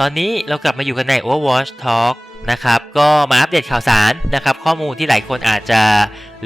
ตอนนี้เรากลับมาอยู่กันใน Overwatch Talk นะครับ ก็มาอัปเดตข่าวสารนะครับ ข้อมูลที่หลายคนอาจจะ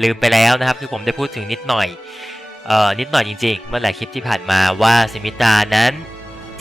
ลืมไปแล้วนะครับ คือผมได้พูดถึงนิดหน่อยเอ่อนิดหน่อยจริงๆ เมื่อหลายคลิปที่ผ่านมาว่าซิมิตานั้น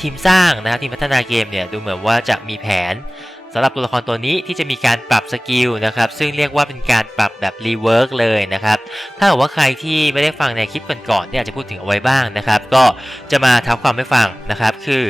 ทีมสร้างนะครับทีมพัฒนาเกมเนี่ยดูเหมือนว่าจะมีแผนสำหรับตัวละครตัวนี้ที่จะมีการปรับสกิลนะครับ ซึ่งเรียกว่าเป็นการปรับแบบรีเวิร์กเลยนะครับ ถ้าเกิดว่าใครที่ไม่ได้ฟังในคลิปก่อนๆที่อาจจะพูดถึงเอาไว้บ้างนะครับ ก็จะมาท้าความให้ฟังนะครับ คือ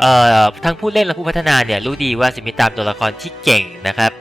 เอ่อทั้งผู้เล่นและผู้พัฒนาเนี่ยรู้ดีว่าซิมิตามตัวละครที่เก่งนะครับ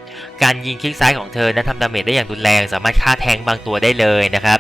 การยิงคลิกซ้ายของเธอนั้นทำดาเมจได้อย่างรุนแรง สามารถฆ่าแทงบางตัวได้เลยนะครับ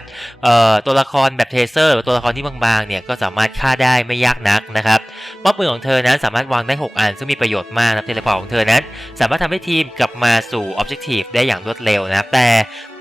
ตัวละครแบบเทเซอร์หรือตัวละครที่บางๆเนี่ยก็สามารถฆ่าได้ไม่ยากนักนะครับป้อมปืนของเธอนั้นสามารถวางได้ 6 อัน ซึ่งมีประโยชน์มากนะเทเลพอร์ตของเธอนั้น สามารถทำให้ทีมกลับมาสู่ออบเจกตีฟได้อย่างรวดเร็วนะครับแต่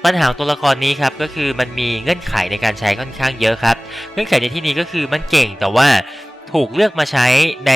ปัญหาตัวละครนี้ครับก็คือมันมีเงื่อนไขในการใช้ค่อนข้างเยอะครับ เงื่อนไขในที่นี้ก็คือมันเก่งแต่ว่า ถูกเลือกมาใช้ใน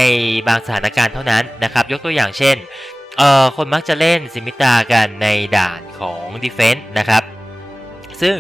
บางสถานการณ์เท่านั้นนะครับ ยกตัวอย่างเช่นเอ่อคนมักจะเล่นซิมิตากันในด่านของ Defense นะครับ ซึ่ง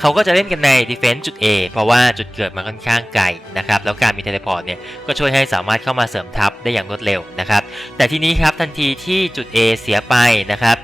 เขาก็จะเล่นกันใน Defense จุด A เพราะว่าจุดเกิดมันค่อนข้างไกลนะครับ แล้วการมีเทเลพอร์ตเนี่ยก็ช่วยให้สามารถเข้ามาเสริมทัพได้อย่างรวดเร็วนะครับ แต่ทีนี้ครับทันทีที่จุด A เสียไปนะครับ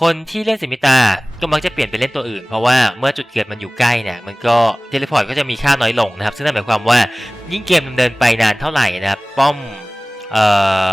คนที่เล่นสิมิตาก็มักจะเปลี่ยนไปเล่นตัวอื่น เพราะว่าเมื่อจุดเกิดมันอยู่ใกล้เนี่ยมันก็เทเลพอร์ตก็จะมีค่าน้อยลงนะครับ ซึ่งนั่นหมายความว่ายิ่งเกมดำเนินไปนานเท่าไหร่นะครับป้อมเอ่อ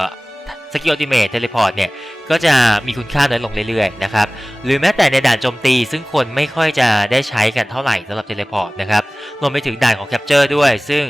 สกิลอัลติเมทเทเลพอร์ตเนี่ยก็จะมีคุณค่าน้อยลงเรื่อยๆนะครับหรือแม้แต่ในด่านโจมตี ซึ่งคนไม่ค่อยจะได้ใช้กันเท่าไหร่สำหรับเทเลพอร์ตนะครับรวมไปถึงด่านของแคปเจอร์ด้วย ซึ่ง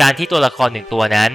การที่ตัวละครหนึ่งตัวนั้น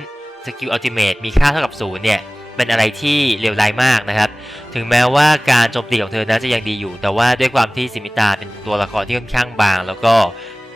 สกิลอัลติเมทมีค่าเท่ากับศูนย์เนี่ย เป็นอะไรที่เลวร้ายมากนะครับ ถึงแม้ว่าการโจมตีของเธอนั้นจะยังดีอยู่ แต่ว่าด้วยความที่ซิมิตาเป็นตัวละครที่ค่อนข้างบาง แล้วก็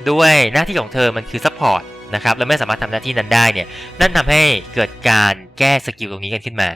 ด้วยหน้าที่ของเธอมันคือซัพพอร์ตนะครับและไม่สามารถทำหน้าที่นั้นได้เนี่ยนั่นทำให้เกิดการแก้สกิลตรงนี้กันขึ้นมา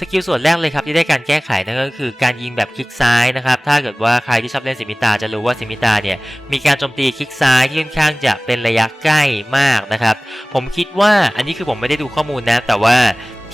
สกิลส่วนแรกเลยครับที่ได้การแก้ไขนั่นก็คือการยิงแบบคลิกซ้ายนะครับถ้าเกิดว่าใครที่ชอบเล่นซิมิตาจะรู้ว่าซิมิตาเนี่ยมีการโจมตีคลิกซ้ายที่ค่อนข้างจะเป็นระยะใกล้มากนะครับผมคิดว่าอันนี้คือผมไม่ได้ดูข้อมูลนะแต่ว่า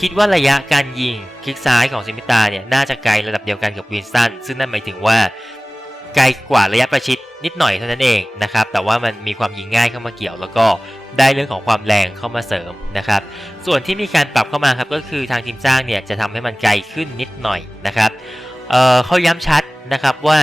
คิดว่าระยะการยิงคลิกซ้ายของซิมิตาเนี่ยน่าจะไกลระดับเดียวกันกับวินสตันซึ่งนั่นหมายถึงว่าไกลกว่าระยะประชิดนิดหน่อยเท่านั้นเองนะครับแต่ว่ามันมีความยิงง่ายเข้ามาเกี่ยว แล้วก็ได้เรื่องของความแรงเข้ามาเสริมนะครับส่วนที่มีการปรับเข้ามาครับก็คือทางทีมสร้างเนี่ยจะทำให้มันไกลขึ้นนิดหน่อยนะครับเเขาย้ำชัดนะครับว่า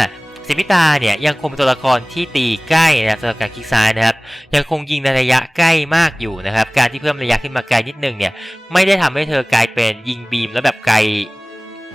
ซิมิตาเนี่ยยังคงเป็นตัวละครที่ตีใกล้นะครับสำหรับการคลิกซ้ายนะครับ ยังคงยิงในระยะใกล้มากอยู่นะครับ การที่เพิ่มระยะขึ้นมาไกลนิดนึงเนี่ยไม่ได้ทำให้เธอกลายเป็นยิงบีมแล้วแบบไกล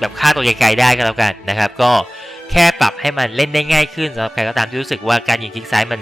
แบบฆ่าตัวไกลได้ก็แล้วกันนะครับ ก็แค่ปรับให้มันเล่นได้ง่ายขึ้นสำหรับใครก็ตามที่รู้สึกว่าการยิงคลิกซ้ายมัน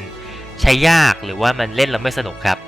ใช้ยากหรือว่ามันเล่นแล้วไม่สนุกครับ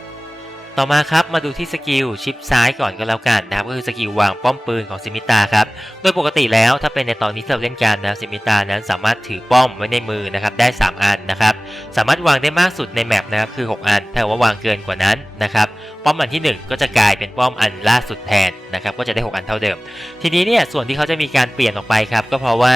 ต่อมาครับมาดูที่สกิลชิปซ้ายก่อนก็แล้วกันนะครับก็คือสกิลวางป้อมปืนของซิมิตาครับโดยปกติแล้วถ้าเป็นในตอนนี้ที่เราเล่นกันนะซิมิตานั้นสามารถถือป้อมไว้ในมือนะครับได้ 3 อันนะครับสามารถวางได้มากสุดในแมปนะครับคือ 6 อัน ถ้าว่าวางเกินกว่านั้นนะครับป้อมอันที่ 1 ก็จะกลายเป็นป้อมอันล่าสุดแทนนะครับก็จะได้ 6 อันเท่าเดิม ทีนี้เนี่ยส่วนที่เขาจะมีการเปลี่ยนออกไปครับก็เพราะว่า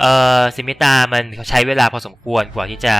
เออซิมิตามันใช้เวลาพอสมควรกว่าที่จะ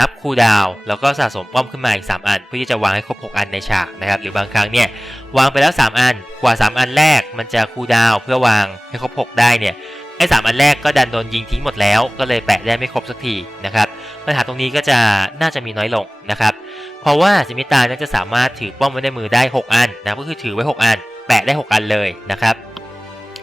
นับคูดาวแล้วก็สะสมป้อมขึ้นมาอีก 3 อัน เพื่อที่จะวางให้ครบ 6 อันในฉากนะครับ หรือบางครั้งเนี่ยวางไปแล้ว 3 อัน กว่า 3 อันแรกมันจะคูดาวเพื่อวางให้ครบ 6 ได้เนี่ยไอ้สอันแรกก็ดันโดนยิงทิ้งหมดแล้ว ก็เลยแปะได้ไม่ครบสักทีนะครับปัญหาตรงนี้ก็จะน่าจะมีน้อยลงนะครับ เพราะว่าซิมิตานั้นจะสามารถถือป้อมไว้ในมือได้ 6 อันนะก็คือถือไว้ 6 อัน แปะได้ 6 อันเลยนะครับ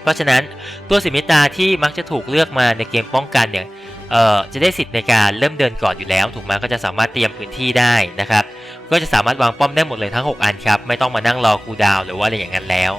เพราะฉะนั้นตัวสิมิตาที่มักจะถูกเลือกมาในเกมป้องกันเนี่ยเอ่อจะได้สิทธิ์ในการเริ่มเดินก่อนอยู่แล้ว ถูกไหมก็จะสามารถเตรียมพื้นที่ได้นะครับ ก็จะสามารถวางป้อมได้หมดเลยทั้ง 6 อันครับ ไม่ต้องมานั่งรอคูดาวหรือว่าอะไรอย่างนั้นแล้ว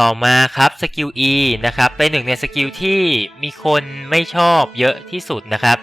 ต่อมาครับสกิล E นะครับ เป็นหนึ่งในสกิลที่มีคนไม่ชอบเยอะที่สุดนะครับ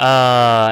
เอ่อ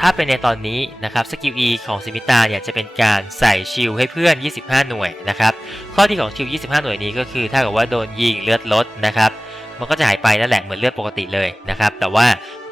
ถ้าเป็นในตอนนี้นะครับสกิล E ของซิมิตาเนี่ยจะเป็นการใส่ชิลให้เพื่อน 25 หน่วยนะครับข้อที่ของชิล 25 หน่วยนี้ก็คือถ้าเกิดว่าโดนยิงเลือดลดนะครับมันก็จะหายไปนั่นแหละเหมือนเลือดปกติเลยนะครับแต่ว่า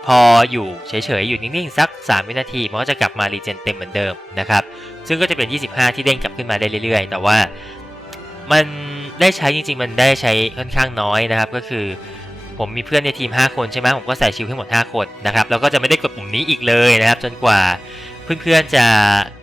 พออยู่เฉยๆ อยู่นิ่งๆ สัก 3 วินาที มันก็จะกลับมารีเจนเต็มเหมือนเดิมนะครับซึ่งก็จะเป็น 25 ที่เด้งกลับขึ้นมาได้เรื่อยๆ แต่ว่ามันได้ใช้จริงๆ มันได้ใช้ค่อนข้างน้อยนะครับก็คือ ผมมีเพื่อนในทีม 5 คนใช่ไหมผมก็ใส่ชิลให้หมด 5 คนนะครับแล้วก็จะไม่ได้กดปุ่มนี้อีกเลยนะครับ จนกว่าเพื่อนๆจะ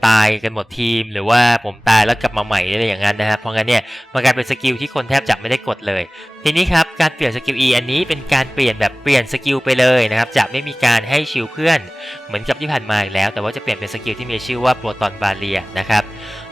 ตายกันหมดทีม หรือว่าผมตายแล้วกลับมาใหม่อะไรอย่างนั้นนะครับเพราะงั้นเนี่ยมันกลายเป็นสกิลที่คนแทบจะไม่ได้กดเลย ทีนี้ครับการเปลี่ยนสกิล E อันนี้เป็นการเปลี่ยนแบบเปลี่ยนสกิลไปเลยนะครับจะไม่มีการให้ชิลเพื่อน เหมือนกับที่ผ่านมาอีกแล้ว แต่ว่าจะเปลี่ยนเป็นสกิลที่มีชื่อว่าโปรตอนบาเรียนะครับ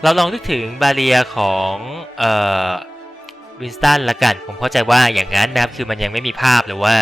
เราลองนึกถึงบาเรียของเอ่อ วินสตันละกัน ผมเข้าใจว่าอย่างนั้นนะครับ คือมันยังไม่มีภาพหรือว่า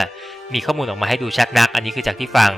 มีข้อมูลออกมาให้ดูชัดนัก อันนี้คือจากที่ฟัง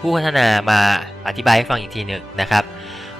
ผู้พัฒนามาอธิบายให้ฟังอีกทีหนึ่งนะครับ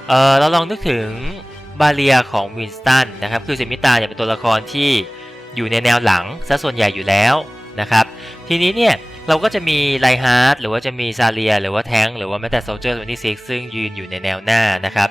เออเราลองนึกถึงบาเรียของวินสตันนะครับ คือเซมิตาเนี่ยเป็นตัวละครที่อยู่ในแนวหลังซะส่วนใหญ่อยู่แล้วนะครับ ทีนี้เนี่ยเราก็จะมีไลฮาร์ดหรือว่าจะมีซาเลีย หรือว่าแทงหรือว่าแม้แต่โซลเจอร์วันที่ซิกซึ่งยืนอยู่ในแนวหน้านะครับ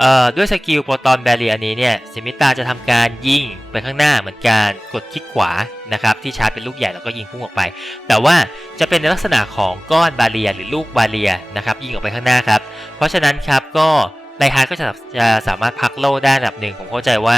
เอ่อด้วยสกิลโปรตอนแบรีอันนี้เนี่ยเซมิตาจะทำการยิงไปข้างหน้าเหมือนการกดคลิกขวานะครับที่ชาร์จเป็นลูกใหญ่แล้วก็ยิงพุ่งออกไป แต่ว่าจะเป็นในลักษณะของก้อนบาเรียหรือลูกบาเรียนะครับยิงออกไปข้างหน้าครับ เพราะฉะนั้นครับก็ไลฮาร์ดก็จะจะสามารถพักโล่ได้ระดับหนึ่งผมเข้าใจว่า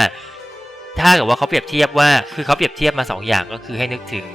ถ้าเกิดว่าเขาเปรียบเทียบว่าคือเขาเปรียบเทียบมา 2 อย่างก็คือให้นึกถึง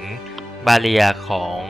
บาเรียของ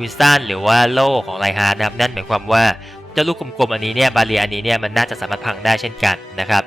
วินสตันหรือว่าโล่ของไลฮาร์ดนะครับนั่นหมายความว่า เจ้าลูกกลมๆอันนี้เนี่ยบาเรียอันนี้เนี่ยมันน่าจะสามารถพังได้เช่นกันนะครับ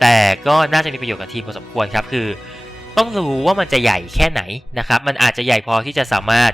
แต่ก็น่าจะมีประโยชน์กับทีมพอสมควรครับคือ ต้องรู้ว่ามันจะใหญ่แค่ไหนนะครับ มันอาจจะใหญ่พอที่จะสามารถ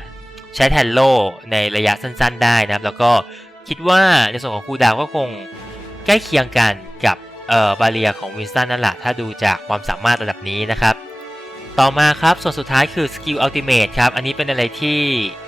ใช้แทนโลในระยะสั้น ๆ ได้นะครับ แล้วก็คิดว่าในส่วนของคูดาวก็คงใกล้เคียงกันกับเอ่อบาเรียของวินสตันนั่นแหละถ้าดูจากความสามารถระดับนี้นะครับต่อมาครับ ส่วนสุดท้ายคือสกิลอัลติเมทครับ อันนี้เป็นอะไรที่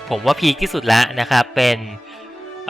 ผมว่าพีคที่สุดแล้วนะครับ เป็น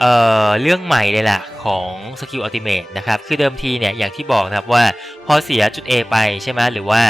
เอ่อเรื่องใหม่เลยล่ะของสกิลอัลติเมทนะครับ คือเดิมทีเนี่ยอย่างที่บอกนะครับว่าพอเสียจุด A ไปใช่ไหมหรือว่า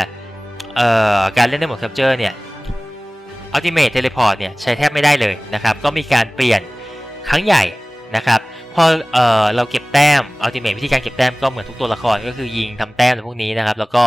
เอ่อการเล่นในโหมดแคปเจอร์เนี่ยอัลติเมทเทเลพอร์ตเนี่ยใช้แทบไม่ได้เลยนะครับ ก็มีการเปลี่ยนครั้งใหญ่นะครับ พอเออเราเก็บแต้มอัลติเมทวิธีการเก็บแต้มก็เหมือนทุกตัวละครก็คือยิงทำแต้มอะไรพวกนี้นะครับ แล้วก็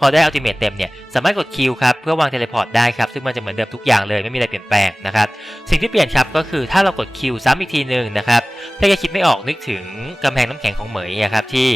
พอได้อัลติเมทเต็มเนี่ยสามารถกดคิวครับเพื่อวางเทเลพอร์ตได้ครับซึ่งมันจะเหมือนเดิมทุกอย่างเลยไม่มีอะไรเปลี่ยนแปลงนะครับสิ่งที่เปลี่ยนครับก็คือถ้าเรากดคิวซ้ำอีกทีหนึ่งนะครับถ้าจะคิดไม่ออกนึกถึงกำแพงน้ำแข็งของเหมยอะครับที่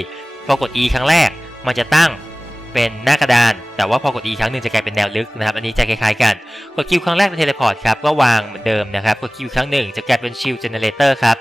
พอกด E ครั้งแรกมันจะตั้งเป็นหน้ากระดาน แต่ว่าพอกด E ครั้งหนึ่งจะกลายเป็นแนวลึกนะครับ อันนี้จะคล้ายๆกัน กดคิวครั้งแรกเป็นเทเลพอร์ตครับ ก็วางเหมือนเดิมนะครับ กดคิวครั้งหนึ่งจะกลายเป็นชิลเจเนเรเตอร์ครับ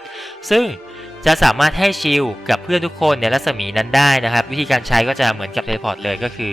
ซึ่ง จะสามารถให้ชิลกับเพื่อนทุกคนในรัศมีนั้นได้นะครับ วิธีการใช้ก็จะเหมือนกับเทเลพอร์ตเลยก็คือ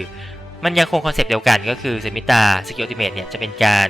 มันยังคงคอนเซปต์เดียวกันก็คือเซมิตาสกิลติเมทเนี่ยจะเป็นการ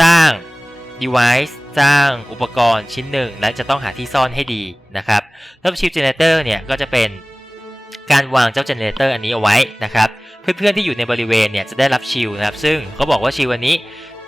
สร้าง device สร้างอุปกรณ์ชิ้นหนึ่ง และจะต้องหาที่ซ่อนให้ดีนะครับแล้วชิลเจเนเตอร์เนี่ยก็จะเป็นการวางเจ้าเจเนเรเตอร์อันนี้เอาไว้นะครับเพื่อนๆที่อยู่ในบริเวณเนี่ยจะได้รับชิลนะครับ ซึ่งเขาบอกว่าชิลอันนี้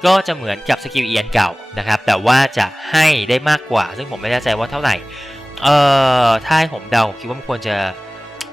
ก็จะเหมือนกับสกิลเอียนเก่านะครับ แต่ว่าจะให้ได้มากกว่า ซึ่งผมไม่แน่ใจว่าเท่าไหร่ เอ่อถ้าให้ผมเดาผมคิดว่ามันควรจะ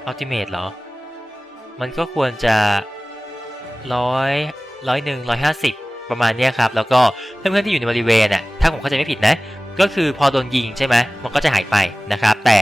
อัลติเมทเหรอ มันก็ควรจะร้อยร้อยหนึ่งร้อยห้าสิบประมาณนี้ครับ แล้วก็เพื่อนๆที่อยู่ในบริเวณน่ะถ้าผมเข้าใจไม่ผิดนะ ก็คือพอโดนยิงใช่ไหมมันก็จะหายไปนะครับ แต่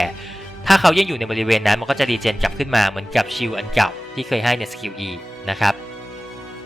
ถ้าเขายังอยู่ในบริเวณนั้น มันก็จะรีเจนกลับขึ้นมาเหมือนกับชิลอันเก่าที่เคยให้ในสกิล E นะครับ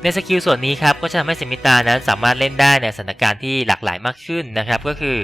ในสกิลส่วนนี้ครับก็จะทำให้เซมิตานั้นสามารถเล่นได้ในสถานการณ์ที่หลากหลายมากขึ้นนะครับก็คือ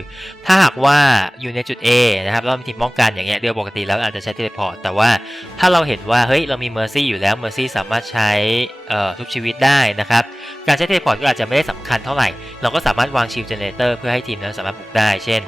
ถ้าหากว่าอยู่ในจุด A นะครับแล้วมีทีมป้องกันอย่างเงี้ยโดยปกติแล้วอาจจะใช้เทเลพอร์ตแต่ว่าถ้าเราเห็นว่าเฮ้ยเรามีเมอร์ซี่อยู่แล้วเมอร์ซี่สามารถใช้ทุกชีวิตได้นะครับการใช้เทเลพอร์ตก็อาจจะไม่ได้สำคัญเท่าไหร่ เราก็สามารถวางชิลเจเนเรเตอร์เพื่อให้ทีมนั้นสามารถบุกได้ เช่น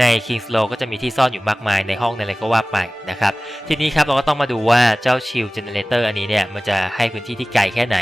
ใน King's Row ก็จะมีที่ซ่อนอยู่มากมายในห้องในอะไรก็ว่าไปนะครับ ทีนี้ครับเราก็ต้องมาดูว่าเจ้าชิลเจเนเรเตอร์อันนี้เนี่ยมันจะให้พื้นที่ที่ไกลแค่ไหน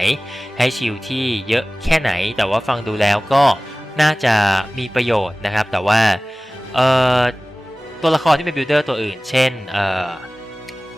ให้ชิลที่เยอะแค่ไหน แต่ว่าฟังดูแล้วก็น่าจะมีประโยชน์นะครับ แต่ว่าตัวละครที่เป็นบิลเดอร์ตัวอื่น เช่น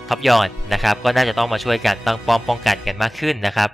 ท็อปยอนนะครับก็น่าจะต้องมาช่วยกันตั้งป้อมป้องกันกันมากขึ้นนะครับ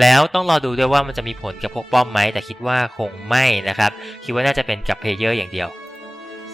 แล้วต้องรอดูด้วยว่ามันจะมีผลกับพวกป้อมไหมแต่คิดว่าคงไม่นะครับ คิดว่าน่าจะเป็นกับเพลเยอร์อย่างเดียว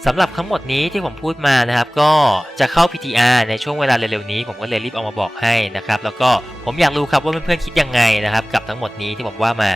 สำหรับทั้งหมดนี้ที่ผมพูดมานะครับ ก็จะเข้า PTR ในช่วงเวลาเร็วๆนี้ ผมก็เลยรีบเอามาบอกให้นะครับ แล้วก็ผมอยากรู้ครับว่าเพื่อนๆคิดยังไงนะครับกับทั้งหมดนี้ที่ผมว่ามา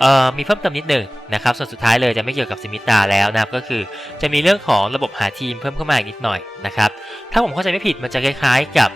เอ่อมีเพิ่มเติมนิดหนึ่งนะครับส่วนสุดท้ายเลยจะไม่เกี่ยวกับซิมิตาแล้วนะครับก็คือจะมีเรื่องของระบบหาทีมเพิ่มเข้ามาอีกนิดหน่อยนะครับถ้าผมเข้าใจไม่ผิดมันจะคล้ายๆกับ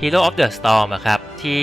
Hero of the Storm อะครับที่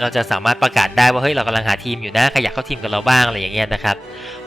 เราจะสามารถประกาศได้ว่าเฮ้ยเรากำลังหาทีมอยู่นะใครอยากเข้าทีมกับเราบ้างอะไรอย่างเงี้ยนะครับ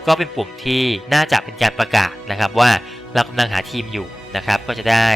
ก็เป็นปุ่มที่น่าจะเป็นการประกาศนะครับว่า เรากำลังหาทีมอยู่นะครับ ก็จะได้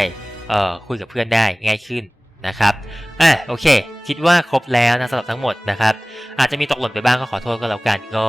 เอ่อคุยกับเพื่อนได้ง่ายขึ้นนะครับอะโอเค คิดว่าครบแล้วนะสำหรับทั้งหมดนะครับ อาจจะมีตกหล่นไปบ้างก็ขอโทษก็แล้วกันก็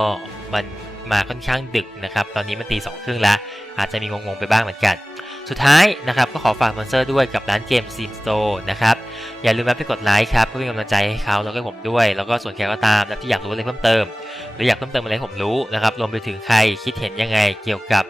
มันมาค่อนข้างดึกนะครับ ตอนนี้มันตีสองครึ่งแล้ว อาจจะมีงงๆไปบ้างเหมือนกัน สุดท้ายนะครับ ก็ขอฝากสปอนเซอร์ด้วยกับร้านเกม Steam Store นะครับ อย่าลืมแวะไปกดไลค์ครับ เพื่อเป็นกำลังใจให้เขาแล้วก็ผมด้วย แล้วก็ส่วนใครก็ตามนะที่อยากรู้อะไรเพิ่มเติม หรืออยากเพิ่มเติมอะไรให้ผมรู้นะครับรวมไปถึงใครคิดเห็นยังไงเกี่ยวกับ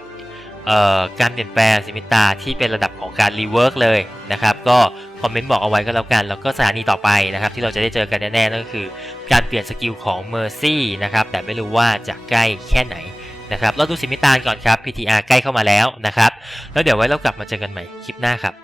การเปลี่ยนแปลงสิมิตาที่เป็นระดับของการรีเวิร์กเลยนะครับ ก็คอมเมนต์บอกเอาไว้ก็แล้วกัน แล้วก็สถานีต่อไปนะครับ ที่เราจะได้เจอกันแน่ๆนั่นก็คือ การเปลี่ยนสกิลของ Mercy นะครับ แต่ไม่รู้ว่าจะใกล้แค่ไหนนะครับเราดูสิมิตานก่อนครับ PTR ใกล้เข้ามาแล้วนะครับ แล้วเดี๋ยวไว้เรากลับมาเจอกันใหม่คลิปหน้าครับ